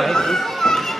aí.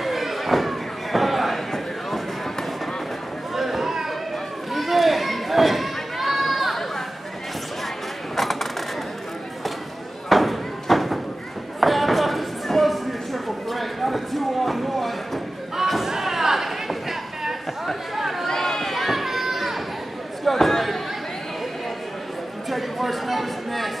Taking worse numbers than this.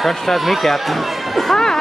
Crunch time's me, Captain. Hi.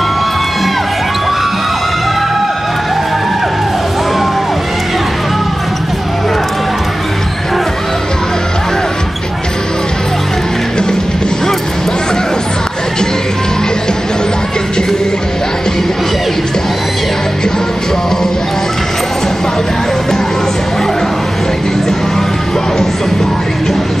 Morning, Jonathan.